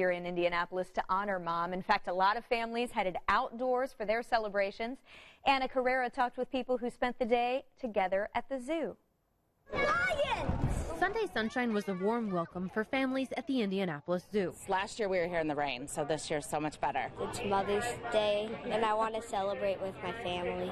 here in Indianapolis to honor mom. In fact, a lot of families headed outdoors for their celebrations. Anna Carrera talked with people who spent the day together at the zoo. Lions! Sunday sunshine was a warm welcome for families at the Indianapolis Zoo. Last year we were here in the rain, so this year's so much better. It's Mother's Day, and I want to celebrate with my family.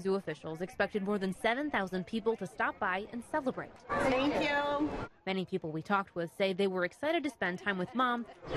Zoo officials expected more than 7,000 people to stop by and celebrate. Thank you. Many people we talked with say they were excited to spend time with mom.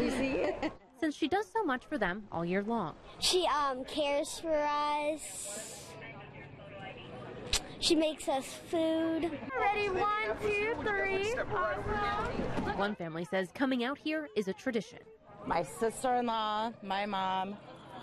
Since she does so much for them all year long. She um cares for us. She makes us food. Ready? One, two, three. One family says coming out here is a tradition. My sister-in-law, my mom,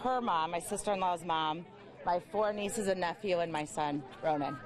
her mom, my sister-in-law's mom, my four nieces and nephew, and my son, Ronan.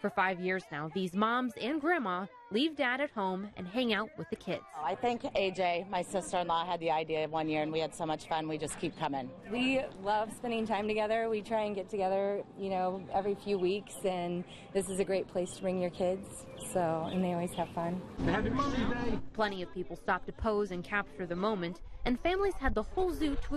For five years now, these moms and grandma leave dad at home and hang out with the kids. I think AJ, my sister-in-law, had the idea one year, and we had so much fun. We just keep coming. We love spending time together. We try and get together, you know, every few weeks, and this is a great place to bring your kids. So, and they always have fun. Happy Mother's Day. Plenty of people stopped to pose and capture the moment, and families had the whole zoo to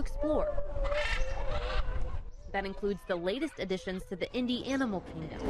explore. That includes the latest additions to the Indy animal kingdom.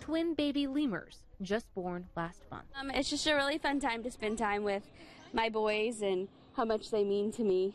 Twin baby lemurs, just born last month. Um, it's just a really fun time to spend time with my boys and how much they mean to me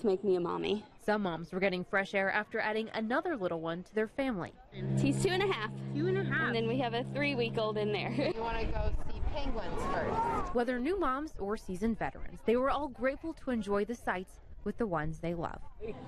to make me a mommy. Some moms were getting fresh air after adding another little one to their family. He's two and a half. Two and a half. And then we have a three week old in there. You want to go see penguins first. Whether new moms or seasoned veterans, they were all grateful to enjoy the sights with the ones they love.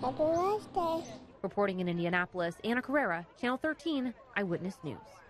Happy. Reporting in Indianapolis, Anna Carrera, Channel 13, Eyewitness News.